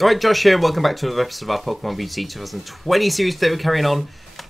Alright, Josh here, welcome back to another episode of our Pokemon VGC 2020 series. Today we're carrying on.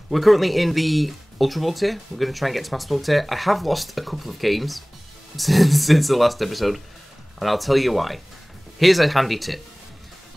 We're currently in the Ultra Ball tier. We're going to try and get to Master Ball tier. I have lost a couple of games since, since the last episode, and I'll tell you why. Here's a handy tip.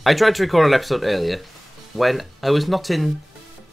I tried to record an episode earlier when I was not in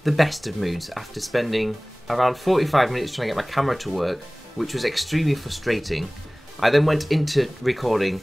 the best of moods after spending around 45 minutes trying to get my camera to work, which was extremely frustrating. I then went into recording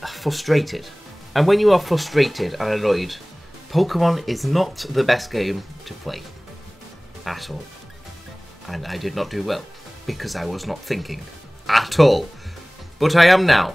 frustrated and when you are frustrated and annoyed, Pokemon is not the best game to play. At all. And I did not do well, because I was not thinking. At all. But I am now,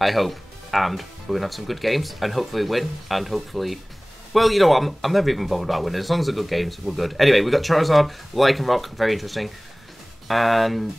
I hope. And we're going to have some good games, and hopefully win, and hopefully... Well, you know what, I'm, I'm never even bothered about winning. As long as they're good games, we're good. Anyway, we got Charizard, Lycanroc, very interesting. And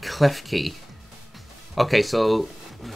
Klefki. Okay, so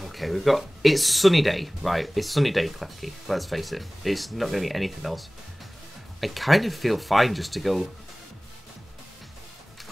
Okay, we've got... It's sunny day, right? It's sunny day, Klefki. Let's face it. It's not going to be anything else. I kind of feel fine just to go...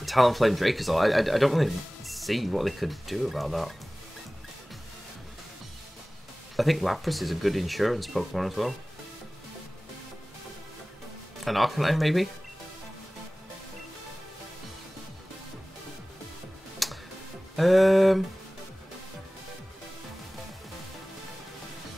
Talonflame Dracozolt. I, I, I don't really see what they could do about that. I think Lapras is a good insurance Pokemon as well. An Arcanine, maybe? Um...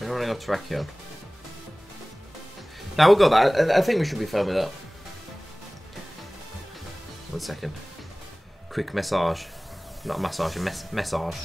I don't want to go Terrakion. Now we'll go that. I think we should be fine with that. One second. Quick massage. Not massage, a massage.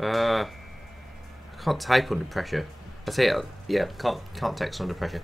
Uh, I can't type under pressure. I say, uh, yeah, can't can't text under pressure.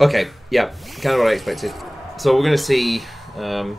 Okay, yeah, kind of what I expected. So we're gonna see um,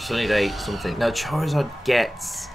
sunny day something. Now Charizard gets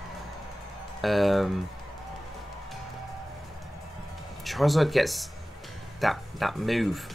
um, Charizard gets that that move.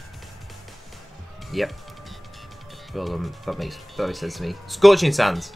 Yep. Well, um, that makes that makes sense to me. Scorching Sands.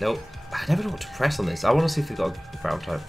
Nope. I never know what to press on this. I want to see if we got a ground type.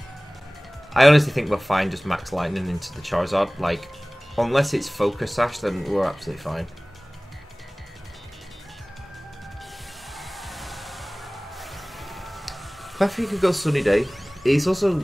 I honestly think we're fine just max lightning into the Charizard. Like, unless it's Focus Sash, then we're absolutely fine. Klefki could go Sunny Day. He's also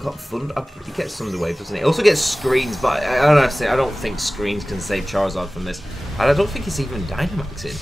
got fun. Uh, he gets Thunder Wave, doesn't he? Also gets Screens, but I, I don't. Say I don't think Screens can save Charizard from this, and I don't think it's even Dynamaxing.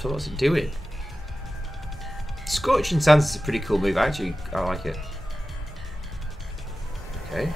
So what's it doing? Scorching Sands is a pretty cool move. Actually, I like it. Okay.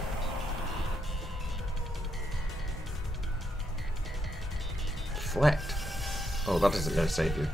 Reflect. Oh, that isn't going to save you.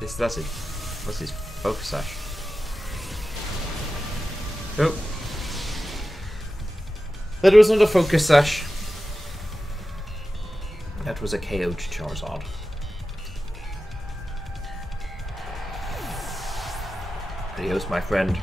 This that's it. What's his focus sash? Oh. That was not a focus sash. That was a KO to Charizard. Adios, my friend.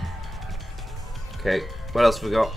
Okay, what else we got?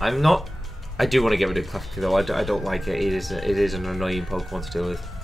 I'm not... I do want to get rid of Klefki though, I, I don't like it. It is, a, it is an annoying Pokemon to deal with.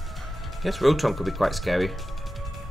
Yes, Rotom could be quite scary.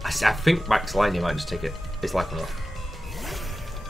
I, I think Max Lightning might just take it. It's like or not.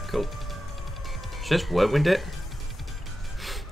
Cool. Should I just Wyrmwind it?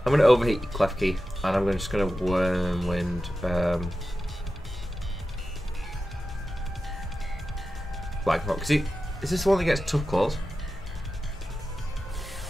I'm going to overheat Klefki, and I'm just going to Wyrmwind... Um, Lycanroc. Is, is this the one that gets Tough Claws?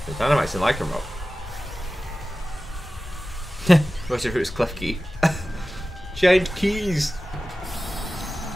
Dynamax in Lycanroc. Imagine if it was Klefki. Giant keys!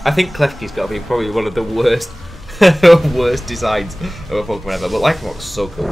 I think Klefki's got to be probably one of the worst worst designs of a Pokemon ever, but Lycanroc's so cool.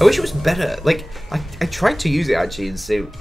I wish it was better. Like, I, I tried to use it actually in series.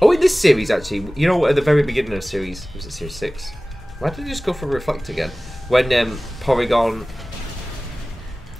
Oh, in this series actually, you know, at the very beginning of series, was it series 6? Why did they just go for Reflect again? When um, Porygon...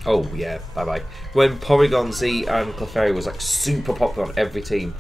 Oh, yeah, bye-bye. When Porygon Z and Clefairy was like super popular on every team.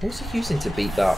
What was he using to beat that?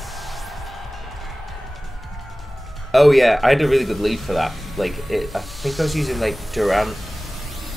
Oh yeah, I had a really good lead for that. Like, it, I think I was using like Durant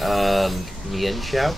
um, and Mienshao.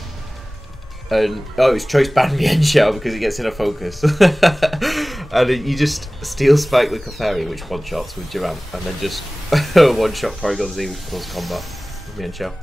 And oh, it's choice ban band Mienshao because it gets in a focus. and you just steel spike the Clefairy, which one shots with Durant, and then just one shot Porygon Z with close combat with Mienshao.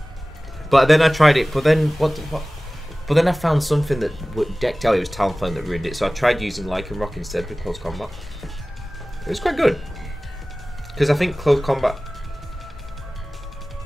But then I tried it, but then what? What? But then I found something that decked out. It was Talonflame that ruined it, so I tried using Lycanroc instead with close combat. It was quite good because I think close combat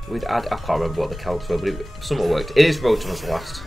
we'd add. I can't remember what the calcs were, but it somewhat worked. It is Rotom's last.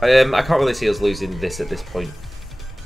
Um, I can't really see us losing this at this point,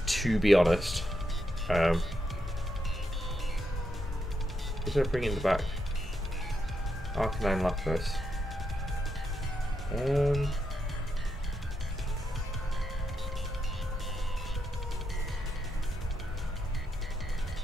to be honest. Um, is there a bring in the back? Arcanine Lapras. Um,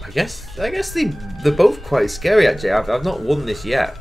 I guess I guess they they're both quite scary actually. I've, I've not won this yet.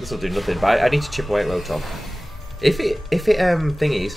This will do nothing, but I, I need to chip away at Rotom. If it if it um thingies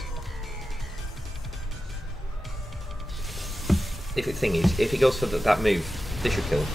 if it thingies if he goes for th that move, this should kill.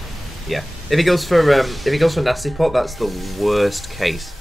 Yeah. If he goes for um if he goes for Nasty Plot, that's the worst case.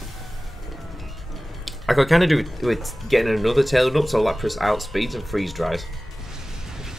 I could kind of do it with getting another tail up so Lapras outspeeds and freeze dries.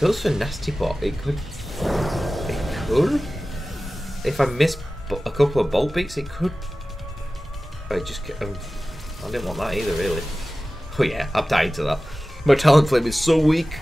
Goes for Nasty Plot, it could it could. If I miss a couple of Bolt Beaks, it could. I just um, I didn't want that either, really. Oh yeah, I'm dying to that. My Talonflame is so weak.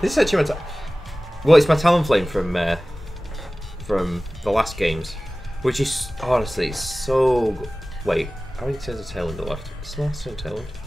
This is actually my ta- well, it's my Talonflame from uh, from the last games, which is honestly so. Good. Wait, how many turns of Tailwind are left? It's the last turn Tailwind.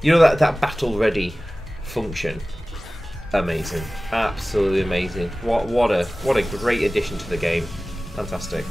You know that that battle ready function. Amazing, absolutely amazing. What what a what a great addition to the game. Fantastic.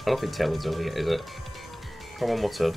I don't think Tailwind's over yet, is it? Come on, more turn.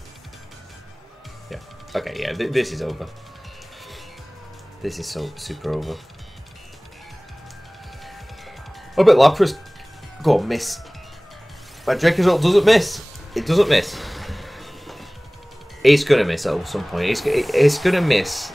Yeah. Okay, yeah, th this is over. This is so super over. I bet Lapras. Go on, miss. My Dracozolt doesn't miss. It doesn't miss. It's gonna miss at some point. It's, it's gonna miss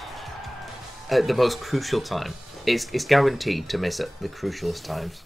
at the most crucial time. It's, it's guaranteed to miss at the crucialest times.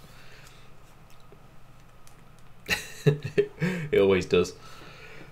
it always does.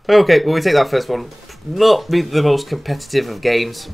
Okay, well we take that first one. Not be the most competitive of games,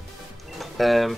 um,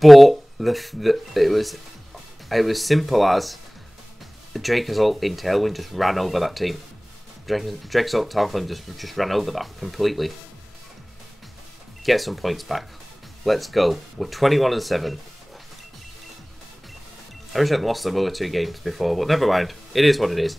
but the, the it was it was simple as Dracozolt in Tailwind just ran over that team. Dracozolt Talonflame just just ran over that completely. Get some points back. Let's go. We're 21 and 7. I wish I'd lost them over two games before, but never mind. It is what it is.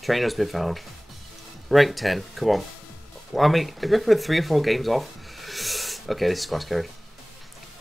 Trainer's been found. Rank 10. Come on. Well, I mean, you ever three or four games off? Okay, this is quite scary.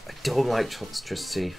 I don't like Toxtricity.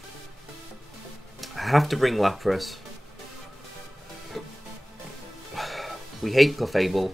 I have to bring Lapras. We hate Clefable.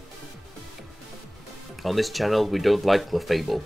On this channel, we don't like Clefable.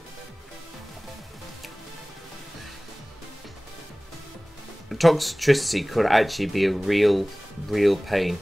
Toxtricity could actually be a real, real pain.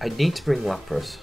I need to bring Lapras.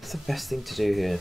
What's the best thing to do here?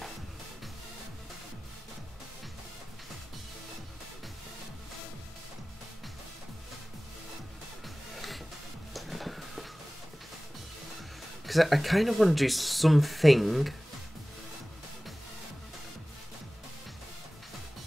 Because I, I kind of want to do something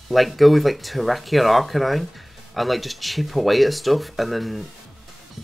like go with like Terrakion Arcanine and like just chip away at stuff and then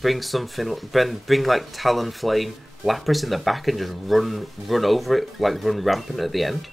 bring something bring, bring like Talonflame Lapras in the back and just run run over it like run rampant at the end.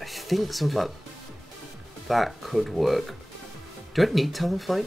I think something like that could work. Do I need Talonflame?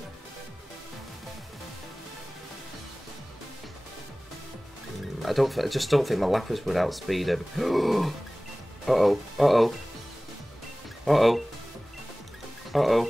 I don't. I just don't think my Lapras would outspeed him. uh oh. Uh oh. Uh oh. Uh oh.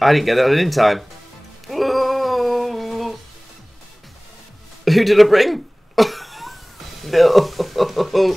I didn't get that in time. Who did I bring? no.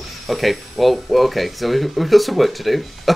Okay. Well. okay. So we've, got some work to do.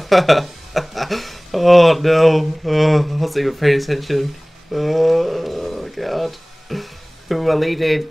oh no. Oh, I wasn't even paying attention. Oh god. Who I leading?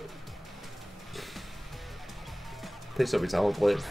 Please don't be Talonflame.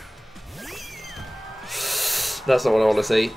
That's not what I want to see.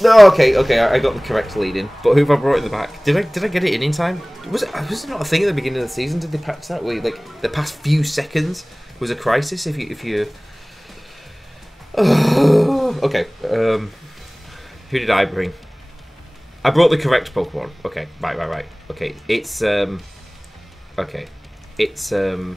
No, okay, okay, I got the correct lead in. But who have I brought in the back? Did I did I get it in in time? Was it was it not a thing at the beginning of the season? Did they patch that? Where like the past few seconds was a crisis if you if you okay, um, who did I bring? I brought the correct Pokemon. Okay, right, right, right. Okay, it's um, okay, it's um,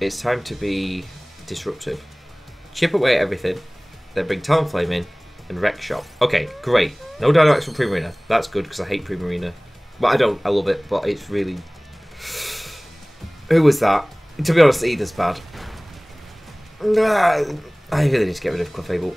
it's time to be disruptive. Chip away at everything, then bring Talonflame in and wreck shop. Okay, great. No Dynamax from Primarina. That's good because I hate Primarina. Well, I don't. I love it, but it's really. Who was that? To be honest, either's bad. I really need to get rid of Clefable.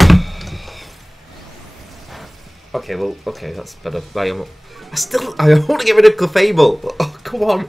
okay, well, okay, that's better. I, am, I still, I want to get rid of Clefable. Oh, come on.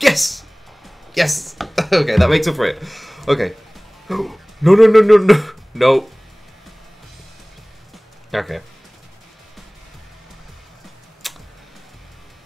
Yes. Yes. okay, that makes up for it. Okay. No, no, no, no, no. No. Okay.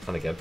And again.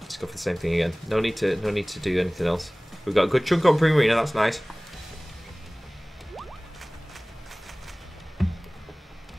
Let's go for the same thing again. No need to no need to do anything else. We've got a good chunk on Primarina, that's nice.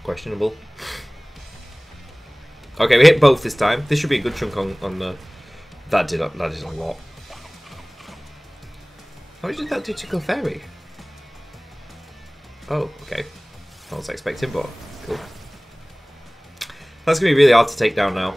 Questionable. Okay, we hit both this time. This should be a good chunk on, on the... That did, that is a lot. How did that do to Clefairy? Oh, okay. I was expecting, but cool. That's going to be really hard to take down now.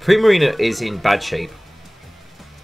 Primarina is in bad shape,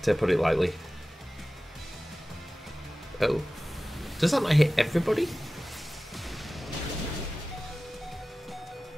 to put it lightly. Oh. Does that not hit everybody?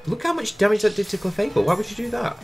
Look how much damage that did to Clefable. Why would you do that?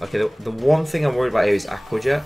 Okay, the, the one thing I'm worried about here is Aquajet.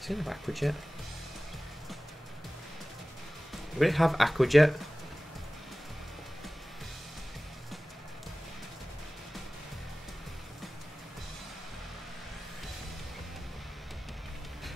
Is he going to have Aqua Jet? Would it have Aquajet?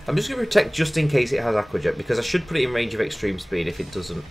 I'm just going to protect just in case it has Aquajet, because I should put it in range of extreme speed if it doesn't.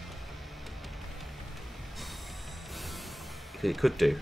It could do.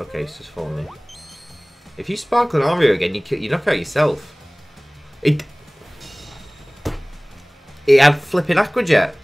Okay, it's just falling in. If you Sparkling Aria again, you, you knock out yourself. It... It had flipping Aqua Jet.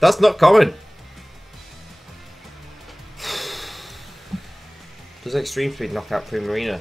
That's not common. Does Extreme Speed knock out Primarina?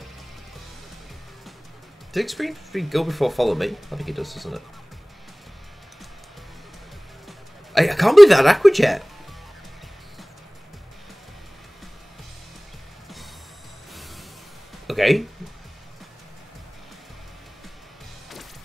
Did Extreme Speed go before Follow Me? I think it does, doesn't it? I, I can't believe that Aqua Jet. Okay.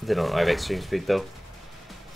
They don't have extreme speed though.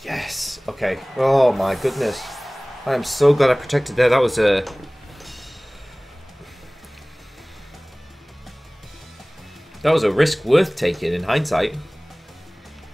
Yes. Okay. Oh my goodness. I am so glad I protected there. That was a That was a risk worth taking in hindsight.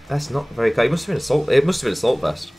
That's not very good. It must have been assault. It must have been assault vest.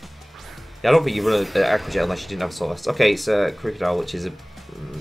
Yeah, I don't think you run an aqua jet unless you didn't have assault vest. Okay, it's a Krookodile, which is a,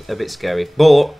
a bit scary, but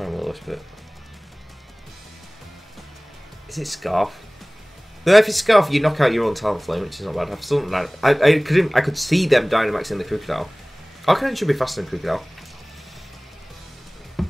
I'll try and will wisp it scarf? No, if it's scarf, you knock out your own Talonflame, which is not bad. I've still not. I I could I could see them Dynamax in the Krookodile. I Arcanine should be faster than Krookodile.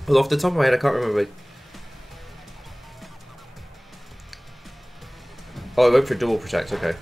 Well, off the top of my head, I can't remember. Oh, I went for double protect, okay.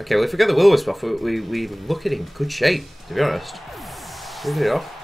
Okay, well if we get the Will-O-Wisp off, we, we, we look at in good shape, to be honest. We get it off.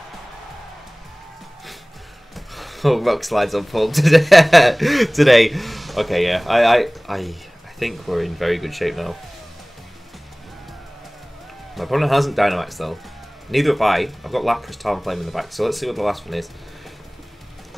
Oh, rock slides on full today. Okay, yeah, I, I, I, I think we're in very good shape now. My opponent hasn't Dynamax though. Neither have I. I've got Lapras Talonflame in the back, so let's see what the last one is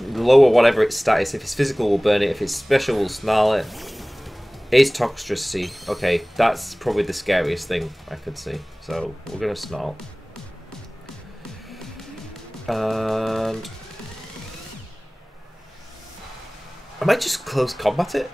lower whatever its status. If it's physical, we'll burn it. If it's special, we'll snarl it. It's Toxtricity. Okay, that's probably the scariest thing I could see. So, we're going to snarl. And... I might just close combat it.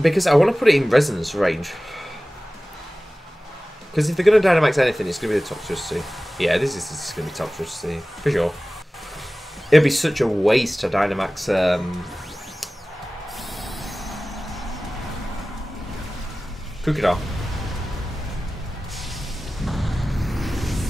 Because I want to put it in resonance range. Because if they're going to Dynamax anything, it's going to be the Toxtricity. Yeah, this is, this is going to be Toxtricity, for sure. It'd be such a waste to Dynamax... Um, Krookodile.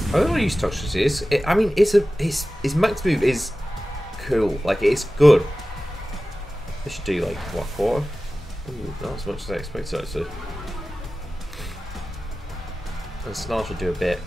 I don't want to use Toxtricity. It's, it, I mean, it's a it's its max move is cool. Like it's good. I should do like what quarter? Ooh, not as much as I expected actually. And Snarl should do a bit.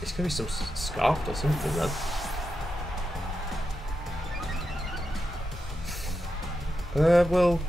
It's gonna be some scarf or something then. Uh, well...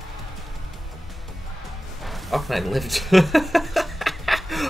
Arcanine lived.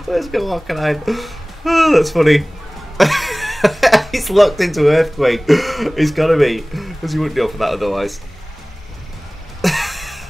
Let's go Arcanine. Oh, that's funny. He's locked into Earthquake. He's gotta be. Because he wouldn't go for that otherwise.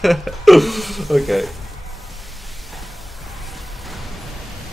okay.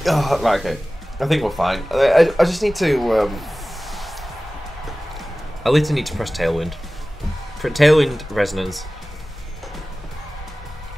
Oh, right, okay. I think we're fine. I, I, I just need to... Um... I literally need to press Tailwind. For Tailwind Resonance.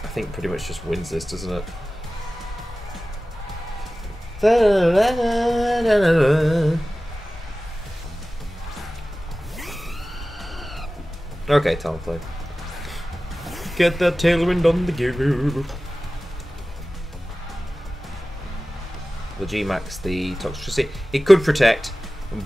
I think pretty much just wins this, doesn't it? Okay, Talonflame. Get that tailwind on the go. The G-Max, the Toxtricity. It could protect,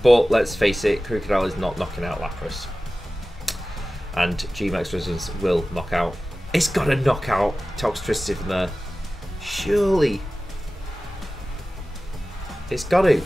but let's face it, Krookodile is not knocking out Lapras. And G-Max Resonance will knock out. It's got to knock out Toxtricity from there. Surely. It's got to.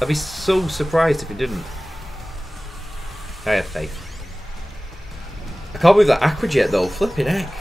I'd be so surprised if it didn't. I have faith. I can't believe that Aqua Jet though, flipping heck.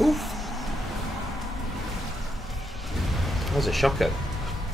Oof. That was a shocker.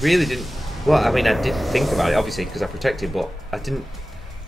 Really didn't... Well, I mean, I did think about it, obviously, because I protected, but I didn't...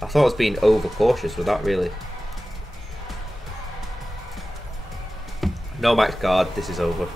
I thought I was being overcautious with that, really. No max guard, this is over.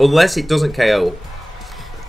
Unless it doesn't KO.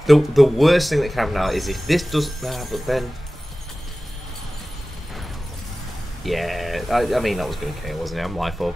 The, the worst thing that can happen now is if this does... Nah, but then... Yeah, I, I mean, that was going to KO, wasn't it? I'm life up.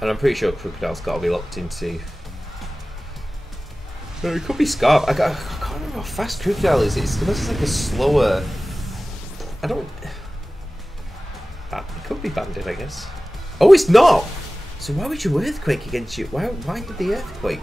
And I'm pretty sure Krookodile's got to be locked into... No, it could be Scarf. I, I, I can't remember how fast Krookodile is. It's, it's like a slower... I don't... It could be Banded, I guess. Oh, it's not! So why would you Earthquake against you? Why, why did the Earthquake?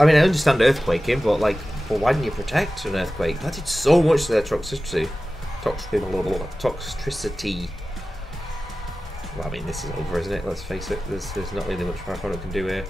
I mean, I understand earthquaking, but like, well, why didn't you protect an earthquake? That did so much to their Toxtricity. Toxtricity. Well, I mean, this is over, isn't it? Let's face it. There's, there's not really much Paragon can do here.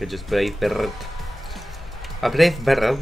You just brave bird. A brave bird.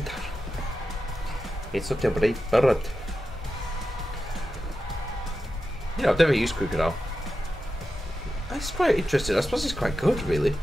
It's such a brave bird. Yeah, I've never used Krookodile. That's quite interesting. I suppose it's quite good, really.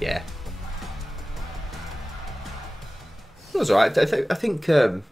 Yeah, was alright. I, th I think um,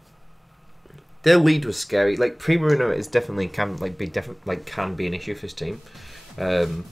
their lead was scary. Like Primarina is definitely can like be definitely like can be an issue for this team. Um,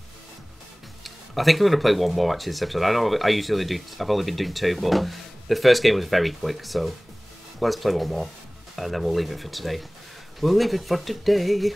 I think I'm going to play one more actually this episode. I know I usually do. I've only been doing two, but the first game was very quick. So let's play one more, and then we'll leave it for today. We'll leave it for today.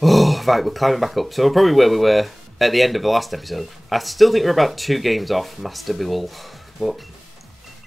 Oh, right, we're climbing back up. So we're probably where we were at the end of the last episode. I still think we're about two games off Master Ball, but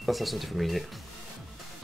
Let's have some different music.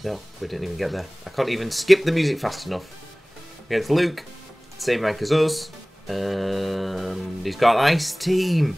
No, we didn't even get there. I can't even skip the music fast enough. Against Luke, same rank as us. And he's got ice team.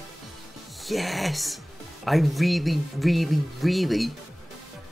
Yes! I really, really, really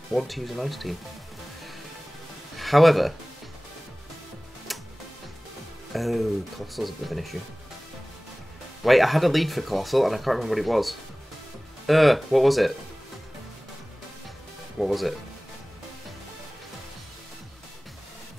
want to use an ice team. However, oh, Coalossal's a bit of an issue. Wait, I had a lead for Coalossal and I can't remember what it was. Uh, what was it? What was it?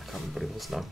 I can't remember what it was now.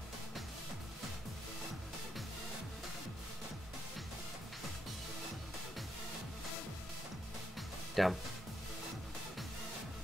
Damn.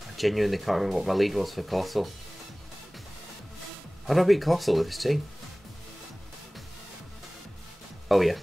I genuinely can't remember what my lead was for Coalossal. How did I beat Coalossal with this team? Oh yeah.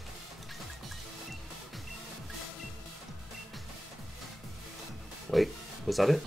Wait, was that it?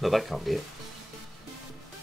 No, that can't be it.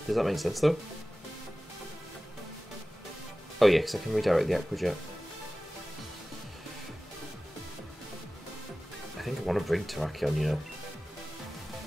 Does that make sense though? Oh yeah, because I can redirect the Aqua Jet. I think I want to bring Terrakion, you know.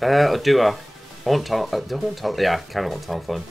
Uh, or do I? I want Tal- uh, do I want Tal- Yeah, I kind of want Talonflame.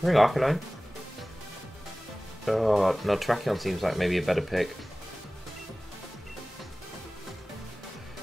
Bring Arcanine. Oh, no, Terrakion seems like maybe a better pick.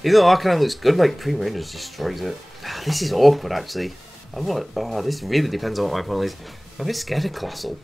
Even though Arcanine looks good, like just destroys it. This is awkward, actually. I'm not. Oh, this really depends on what my opponent is. I'm a bit scared of Coalossal.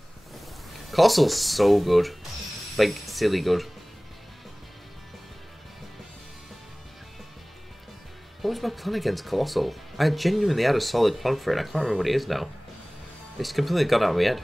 Coalossal's so good. Like, silly good. What was my plan against Coalossal? I genuinely had a solid plan for it. I can't remember what it is now. It's completely gone out of my head.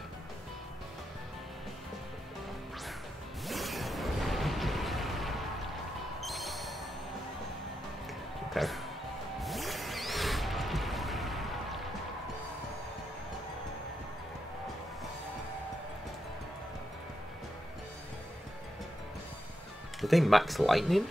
Max lightning?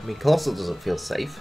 I mean, Coalossal doesn't feel safe.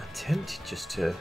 I'm tempted just to...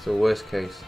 So worst case.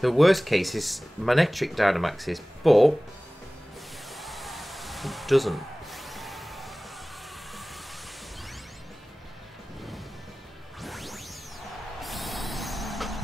The worst case is Manectric Dynamaxes, but it doesn't.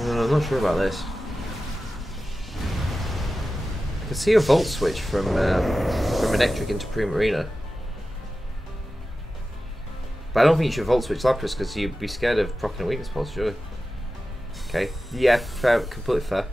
No, I'm not sure about this. I can see a Volt Switch from uh, from Manectric into Primarina. But I don't think you should Volt Switch Lapras because you'd be scared of proccing a Weakness Policy, surely. Okay, yeah, fair, completely fair.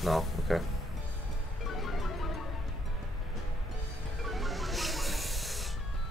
Snarl, okay.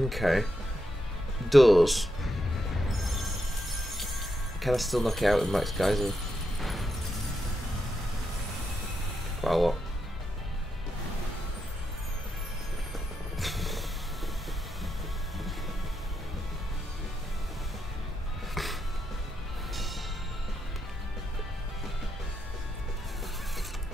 Okay. Does. Can I still knock it out with Max Geyser? Quite a lot.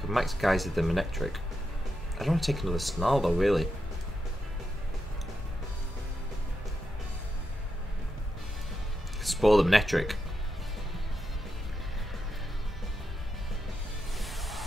Could Max Geyser the Manectric. I don't want to take another Snarl though, really. Spoil the Manectric.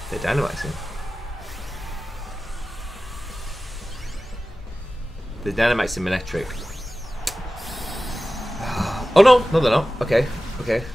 They're Dynamaxing. They're Dynamaxing Manectric. Oh no! No they're not. Okay. Okay.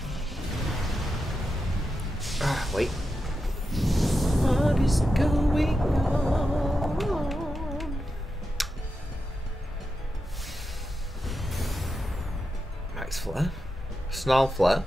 Is going on? Max Flare? Snarl Flare?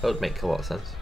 That would make a lot of sense.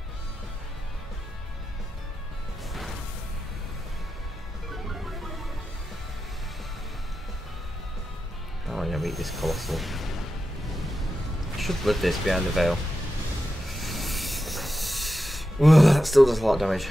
Oh, gonna meet this Coalossal. I should live this behind the veil. Ugh, that still does a lot of damage.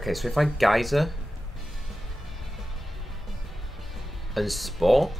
Okay, so if I Geyser and Spore,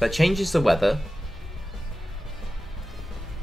that changes the weather,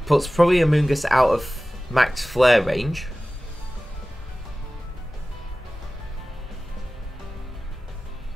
puts probably Amoonguss out of max flare range.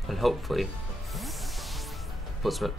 And hopefully puts him at...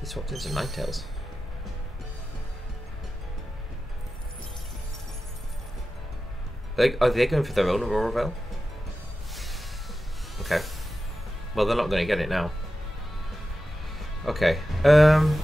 They swapped into Ninetales. They, are they going for their own Aurora Veil? Okay. Well, they're not going to get it now. Okay. Um.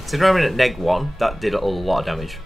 Considering at neg 1, that did a lot of damage.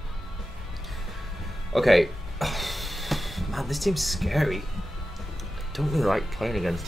Okay. Man, this team's scary. I don't really like playing against...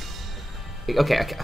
Okay, okay.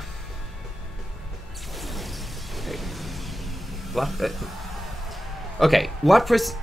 Okay, Lapras.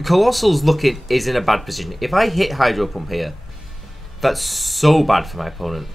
Coalossal's looking is in a bad position. If I hit Hydro Pump here, that's so bad for my opponent.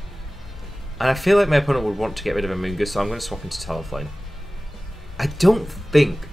And I feel like my opponent would want to get rid of Amoonguss, so I'm going to swap into Talonflame. I don't think...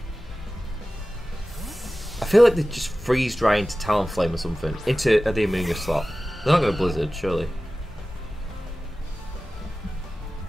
I feel like they just freeze dry into Talonflame or something, into uh, the Amoonguss slot. They're not going to Blizzard, surely.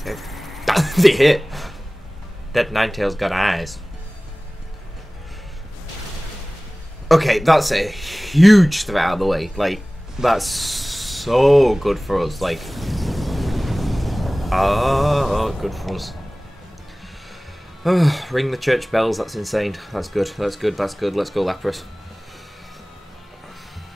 Okay. they hit! That Ninetales got eyes. Okay, that's a huge threat out of the way. Like, that's so good for us. Like, ah, good for us. ring the church bells. That's insane. That's good. That's good. That's good. Let's go, Lapras.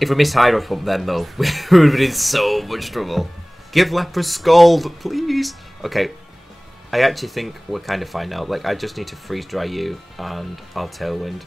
If we missed Hydro Pump then, though, we would be in so much trouble. Give Lapras Scald, please. Okay, I actually think we're kind of fine now. Like, I just need to freeze dry you, and I'll Tailwind.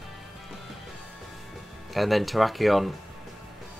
And then Terrakion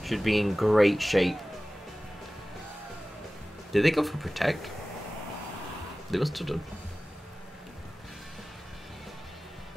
should be in great shape. Did they go for Protect? They must have done.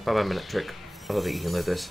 Bye-bye, Manectric. I don't think you can live this.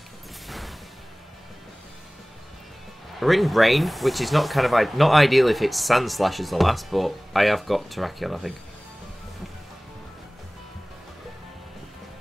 We're in rain, which is not kind of not ideal if it's Sandslash as the last, but I have got Terrakion, I think.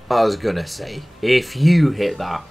I was gonna say, if you hit that,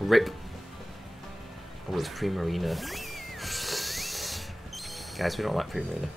rip. Oh, it's Primarina. Guys, we don't like Primarina.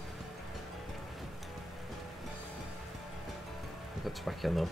I've got Terrakion though.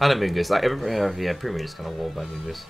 And a Moongus. Like, everybody, uh, yeah, Primarina's kind of walled by Moongus.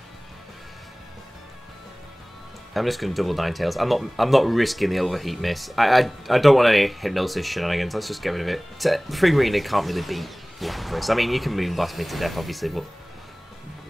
I'm just going to double Ninetales. I'm not. I'm not risking the overheat miss. I. I, I don't want any hypnosis shenanigans. Let's just get rid of it. Primarina can't really beat Lapras. I mean, you can Moonblast me to death, obviously, but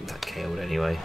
that KO'd anyway.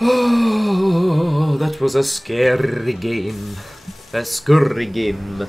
Oh, that was a scary game. A scary game.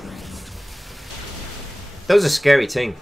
That was a scary thing.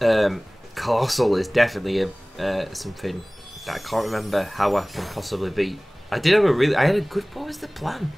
Um, Coalossal is definitely a uh, something that I can't remember how I can possibly beat. I did have a really... I had a good... What was the plan?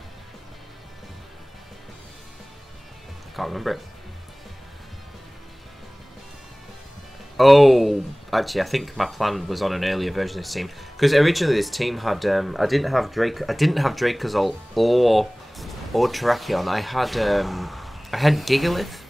I can't remember it. Oh, actually, I think my plan was on an earlier version of this team because originally this team had um, I didn't have Drake, I didn't have Dracozolt or or Terrakion. I had um, I had Gigalith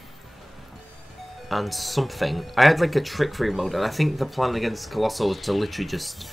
and something. I had like a Trick Room mode, and I think the plan against Coalossal was to literally just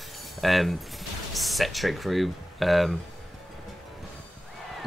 um, set Trick Room. Um,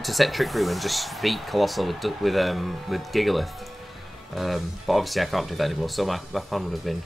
to set Trick Room and just beat Coalossal with with um, with Gigalith. Um, but obviously I can't do that anymore, so my, my plan would have been...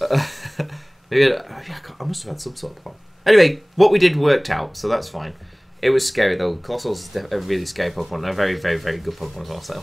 Maybe I, I must have had some sort of plan. Anyway, what we did worked out, so that's fine. It was scary though. Coalossal's a really scary Pokemon, a very, very, very good Pokemon as well, so...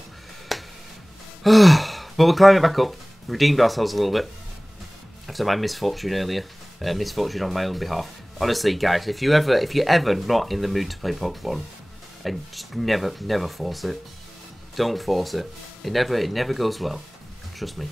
But we're climbing back up, redeemed ourselves a little bit after my misfortune earlier, uh, misfortune on my own behalf. Honestly, guys, if you ever, if you're ever not in the mood to play Pokemon, and just never, never force it. Don't force it. It never, it never goes well. Trust me.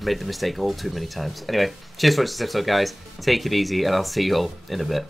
I made the mistake all too many times. Anyway, cheers for watching this episode, guys. Take it easy, and I'll see you all in a bit.